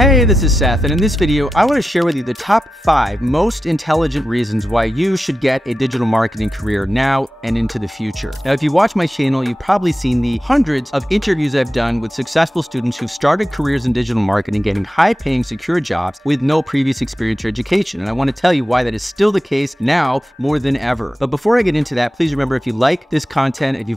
Hey, this is Seth, and in this video, I want to share with you the top five most intelligent reasons why you should get a digital marketing career now and into the future. Now, if you watch my channel, you've probably seen the hundreds of interviews I've done with successful students who've started careers in digital marketing, getting high paying, secure jobs with no previous experience or education. And I want to tell you why that is still the case now more than ever. But before I get into that, please remember if you like this content, if you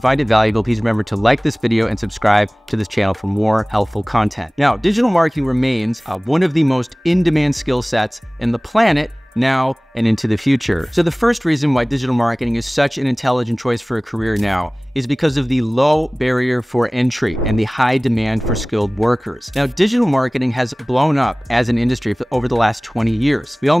find it valuable, please remember to like this video and subscribe to this channel for more helpful content. Now, digital marketing remains one of the most in-demand skill sets in the planet now and into the future. So the first reason why digital marketing is such an intelligent choice for a career now is because of the low barrier for entry and the high demand for skilled workers. Now, digital marketing has blown up as an industry over the last 20 years. We all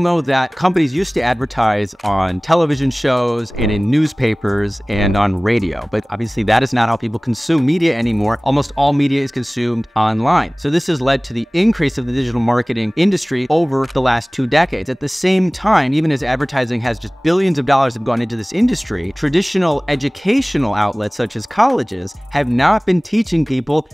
know that companies used to advertise on television shows and in newspapers and on radio, but obviously that is not how people consume media anymore. Almost all media is consumed online. So this has led to the increase of the digital marketing industry over the last two decades. At the same time, even as advertising has just billions of dollars have gone into this industry, traditional educational outlets outlets such as colleges have not been teaching people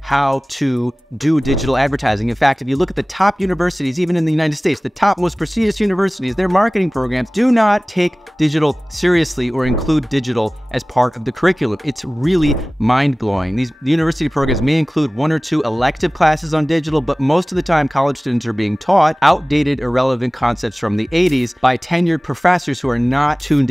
how to do digital advertising. In fact, if you look at the top universities, even in the United States, the top most prestigious universities, their marketing programs do not take digital seriously or include digital as part of the curriculum. It's really mind blowing. These university programs may include one or two elective classes on digital, but most of the time college students are being taught outdated, irrelevant concepts from the 80s by tenured professors who are not tuned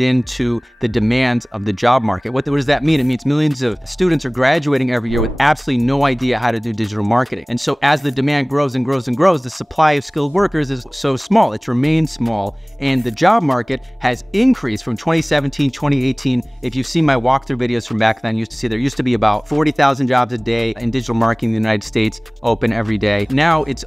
into the demands of the job market. What, what does that mean? It means millions of students are graduating every year with absolutely no idea how to do digital marketing. And so as the demand grows and grows and grows, the supply of skilled workers is so small. It's remained small. And the job market has increased from 2017, 2018. If you've seen my walkthrough videos from back then, you used to see there used to be about 40,000 jobs a day in digital marketing in the United States open every day. Now it's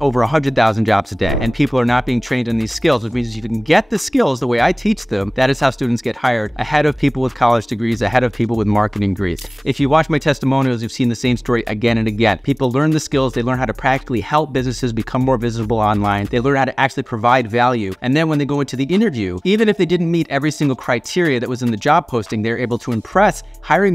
over 100,000 jobs a day. And people are not being trained in these skills, which means if you can get the skills the way I teach them, that is how students get hired ahead of people with college degrees, ahead of people with marketing degrees degrees. If you watch my testimonials, you've seen the same story again and again. People learn the skills, they learn how to practically help businesses become more visible online, they learn how to actually provide value. And then when they go into the interview, even if they didn't meet every single criteria that was in the job posting, they're able to impress hiring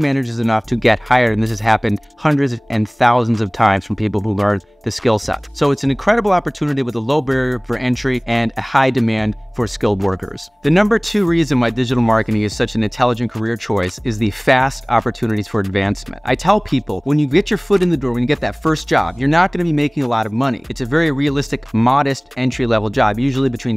managers enough to get hired. And this has happened hundreds and thousands of times from people who learn the skill set. So it's an incredible opportunity with a low barrier for entry and a high demand for skilled workers. The number two reason why digital marketing is such an intelligent career choice is the fast opportunities for advancement. I tell people when you get your foot in the door, when you get that first job, you're not going to be making a lot of money. It's a very realistic, modest entry level job, usually between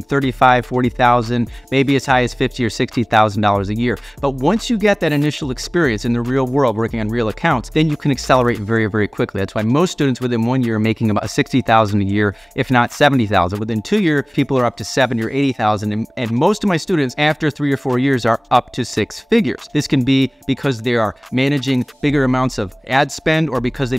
35, 40,000, maybe as high as 50 or $60,000 a year. But once you get that initial experience in the real world working on real accounts, then you can accelerate very, very quickly. That's why most students within one year are making about 60,000 a year, if not 70,000. Within two years, people are up to 70 or 80,000. And, and most of my students after three or four years are up to six figures. This can be because they are managing bigger amounts of ad spend or because they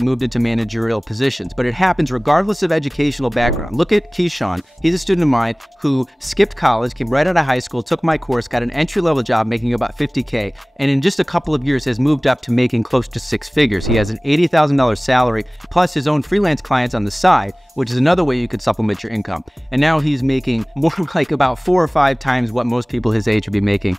moved into managerial positions. But it happens regardless of educational background. Look at Keyshawn. He's a student of mine who skipped college, came right out of high school, took my course, got an entry level job making about 50K, and in just a couple of years has moved up to making close to six figures. He has an $80,000 salary plus his own freelance clients on the side, which is another way you could supplement your income. And now he's making more like about four or five times what most people his age would be making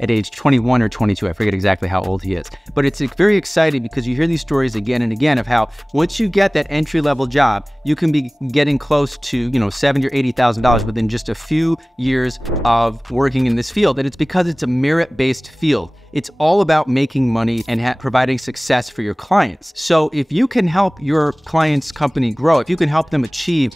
at age 21 or 22. I forget exactly how old he is. But it's very exciting because you hear these stories again and again of how once you get that entry level job, you can be getting close to, you know, 70 or $80,000 within just a few years of working in this field. And it's because it's a merit based field. It's all about making money and providing success for your clients. So if you can help your client's company grow, if you can help them achieve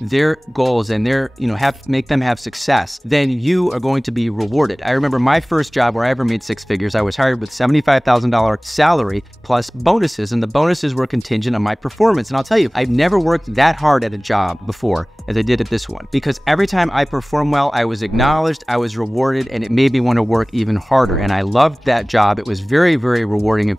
their goals and their, you know, have make them have success, then you are going to be rewarded. I remember my first job where I ever made six figures. I was hired with $75,000 salary plus bonuses, and the bonuses were contingent on my performance. And I'll tell you, I've never worked that hard at a job before as I did at this one because every time I performed well, I was acknowledged, I was rewarded, and it made me want to work even harder. And I loved that job. It was very, very rewarding and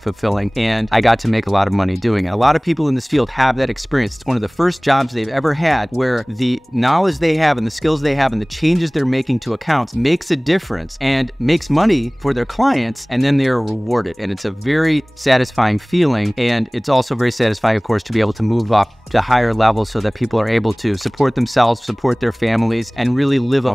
fulfilling, and I got to make a lot of money doing it. A lot of people in this field have that experience. It's one of the first jobs they've ever had where the knowledge they have and the skills they have and the changes they're making to accounts makes a difference and makes money for their clients, and then they're rewarded. And it's a very satisfying feeling. And it's also very satisfying, of course, to be able to move up to higher levels so that people are able to support themselves, support their families, and really live a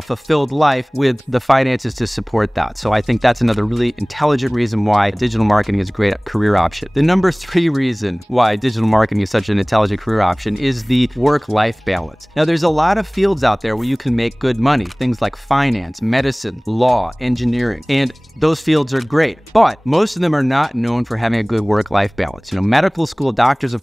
fulfilled life with the finances to support that. So I think that's another really intelligent reason why digital marketing is a great career option. The number three reason why digital marketing is such an intelligent career option is the work-life balance. Now, there's a lot of fields out there where you can make good money, things like finance, medicine, law, engineering, and those fields are great, but most of them are not known for having a good work-life balance. You know, medical school doctors, of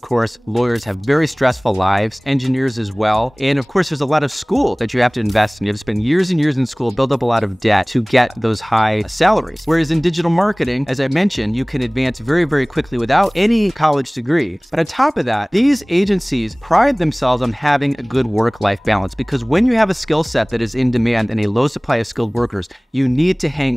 course, lawyers have very stressful lives, engineers as well, and of course, there's a lot of school that you have to invest in. You have to spend years and years in school, build up a lot of debt to get those high salaries. Whereas in digital marketing, as I mentioned, you can advance very, very quickly without any college degree. But on top of that, these agencies pride themselves on having a good work-life balance because when you have a skill set that is in demand and a low supply of skilled workers, you need to hang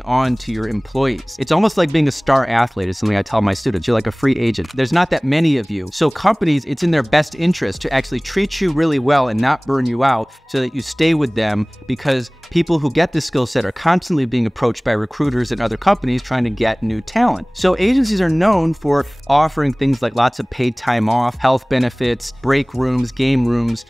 on to your employees. It's almost like being a star athlete is something I tell my students. You're like a free agent. There's not that many of you. So companies, it's in their best interest to actually treat you really well and not burn you out so that you stay with them because people who get this skill set are constantly being approached by recruiters and other companies trying to get new talent. So agencies are known for offering things like lots of paid time off, health benefits, break rooms, game rooms,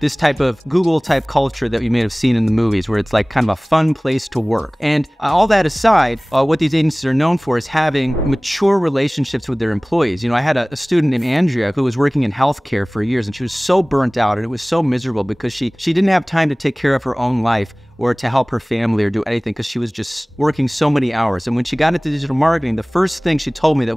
this type of Google type culture that you may have seen in the movies where it's like kind of a fun place to work. And all that aside, uh, what these agencies are known for is having mature relationships with their employees. You know, I had a, a student named Andrea who was working in healthcare for years and she was so burnt out and it was so miserable because she she didn't have time to take care of her own life or to help her family or do anything because she was just working so many hours. And when she got into digital marketing, the first thing she told me that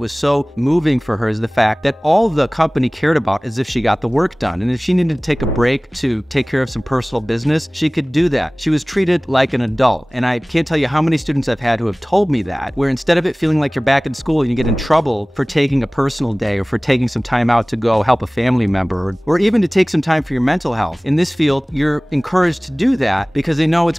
was so moving for her is the fact that all the company cared about is if she got the work done. And if she needed to take a break to take care of some personal business, she could do that. She was treated like an adult. And I can't tell you how many students I've had who have told me that, where instead of it feeling like you're back in school and you get in trouble for taking a personal day or for taking some time out to go help a family member or, even to take some time for your mental health, in this field, you're encouraged to do that because they know it's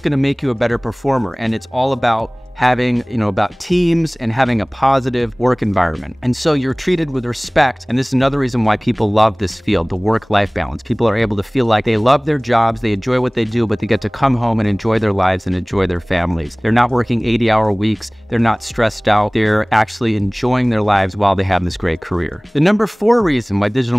going to make you a better performer. And it's all about having, you know, about teams and having a positive work environment. And so you're treated with respect. And this is another reason why people love this field, the work-life balance. People are able to feel like they love their jobs, they enjoy what they do, but they get to come home and enjoy their lives and enjoy their families. They're not working 80 hour weeks. They're not stressed out. They're actually enjoying their lives while they have this great career. The number four reason why digital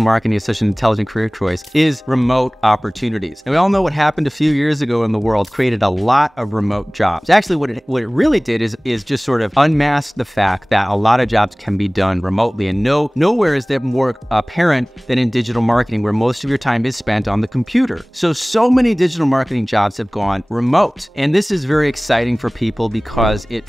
marketing is such an intelligent career choice is remote opportunities. And we all know what happened a few years ago in the world created a lot of remote jobs. Actually, what it, what it really did is, is just sort of unmask the fact that a lot of jobs can be done remotely. And no, nowhere is that more apparent than in digital marketing, where most of your time is spent on the computer. So, so many digital marketing jobs have gone remote. And this is very exciting for people because it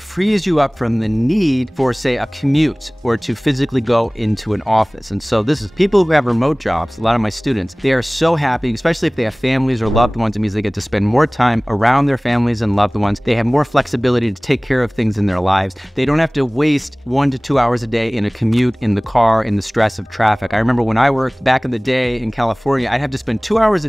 frees you up from the need for, say, a commute or to physically go into an office. And so this is people who have remote jobs, a lot of my students, they are so happy, especially if they have families or loved ones. It means they get to spend more time around their families and loved ones. They have more flexibility to take care of things in their lives. They don't have to waste one to two hours a day in a commute, in the car, in the stress of traffic. I remember when I worked back in the day in California, I'd have to spend two hours a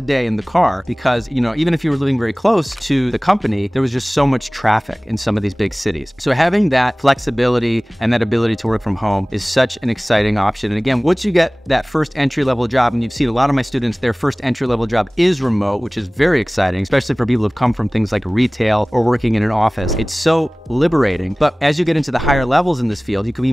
day in the car because, you know, even if you were living very close to the company, there was just so much traffic in some of these big cities. So having that flexibility and that ability to work from home is such an exciting option. And again, once you get that first entry level job, and you've seen a lot of my students, their first entry level job is remote, which is very exciting, especially for people who've come from things like retail or working in an office. It's so liberating. But as you get into the higher levels in this field, you could be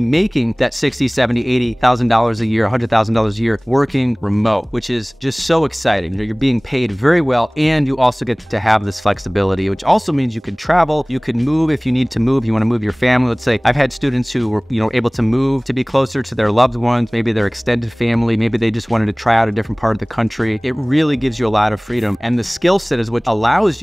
making that 60, 70, 80,000 dollars a year, $100,000 a year working remote, which is just so exciting. You know, you're being paid very well and you also get to have this flexibility, which also means you can travel, you can move if you need to move, you want to move your family. Let's say I've had students who were, you know, able to move to be closer to their loved ones, maybe their extended family, maybe they just wanted to try out a different part of the country. It really gives you a lot of freedom. And the skill set is what allows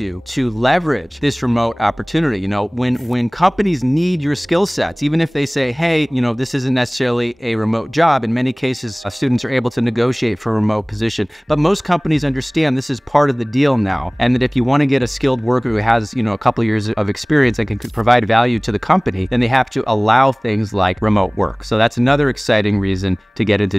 you to leverage this remote opportunity. You know, when when companies need your skill sets, even if they say, hey, you know, this isn't necessarily a remote job, in many cases, uh, students are able to negotiate for a remote position. But most companies understand this is part of the deal now. And that if you want to get a skilled worker who has, you know, a couple years of experience and can provide value to the company, then they have to allow things like remote work. So that's another exciting reason to get into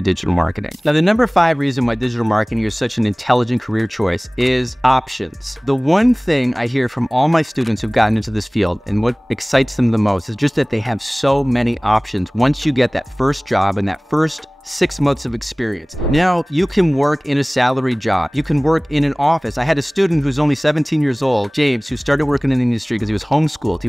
digital marketing. Now, the number five reason why digital marketing is such an intelligent career choice is options. The one thing I hear from all my students who've gotten into this field and what excites them the most is just that they have so many options. Once you get that first job and that first six months of experience. Now you can work in a salary job. You can work in an office. I had a student who's only 17 years old, James, who started working in the industry because he was homeschooled. He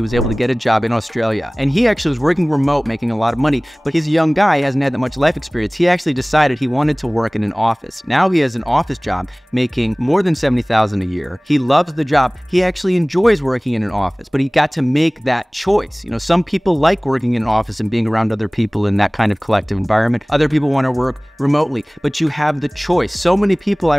was able to get a job in Australia. And he actually was working remote, making a lot of money, but he's a young guy, hasn't had that much life experience. He actually decided he wanted to work in an office. Now he has an office job making more than 70,000 a year. He loves the job. He actually enjoys working in an office, but he got to make that choice. You know, some people like working in an office and being around other people in that kind of collective environment. Other want to work remotely, but you have the choice. So many people I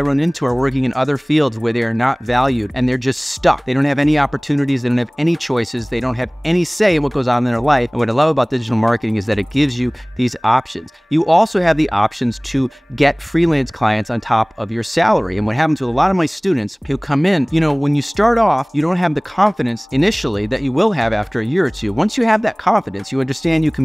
run into are working in other fields where they are not valued and they're just stuck. They don't have any opportunities, they don't have any choices, they don't have any say in what goes on in their life. And what I love about digital marketing is that it gives you these options. You also have the options to get freelance clients on top of your salary. And what happens with a lot of my students who come in, you know, when you start off, you don't have the confidence initially that you will have after a year or two. Once you have that confidence, you understand you can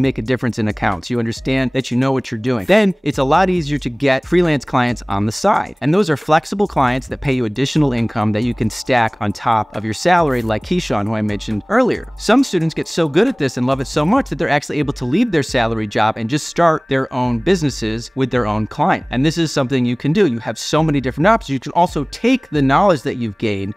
make a difference in accounts. You understand that you know what you're doing. Then it's a lot easier to get freelance clients on the side. And those are flexible clients that pay you additional income that you can stack on top of your salary, like Keyshawn, who I mentioned earlier. Some students get so good at this and love it so much that they're actually able to leave their salary job and just start their own businesses with their own client. And this is something you can do. You have so many different options. You can also take the knowledge that you've gained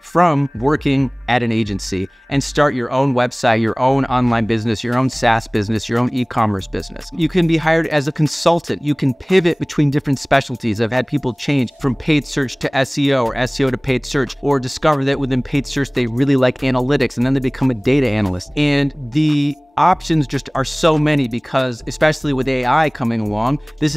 from working at an agency and start your own website, your own online business, your own SaaS business, your own e-commerce business. You can be hired as a consultant. You can pivot between different specialties. I've had people change from paid search to SEO or SEO to paid search or discover that within paid search they really like analytics and then they become a data analyst. And the options just are so many because especially with AI coming along, this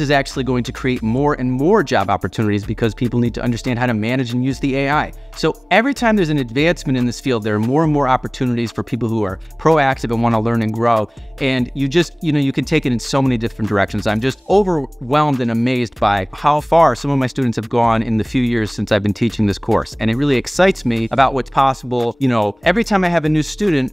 is actually going to create more and more job opportunities because people need to understand how to manage and use the AI. So every time there's an advancement in this field, there are more and more opportunities for people who are proactive and want to learn and grow. And you just, you know, you can take it in so many different directions. I'm just overwhelmed and amazed by how far some of my students have gone in the few years since I've been teaching this course. And it really excites me about what's possible. You know, every time I have a new student,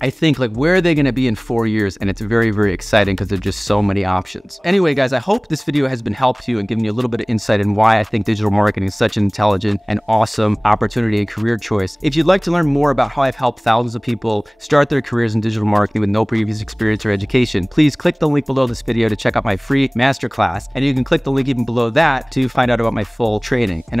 I think like, where are they going to be in four years? And it's very, very exciting because there's just so many options. Anyway, guys, I hope this video has been helpful to you and given you a little bit of insight in why I think digital marketing is such an intelligent and awesome opportunity and career choice. If you'd like to learn more about how I've helped thousands of people start their careers in digital marketing with no previous experience or education, please click the link below this video to check out my free masterclass. And you can click the link even below that to find out about my full training. And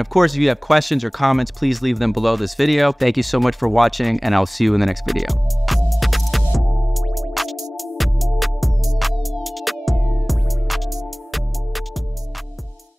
of course, if you have questions or comments, please leave them below this video. Thank you so much for watching and I'll see you in the next video.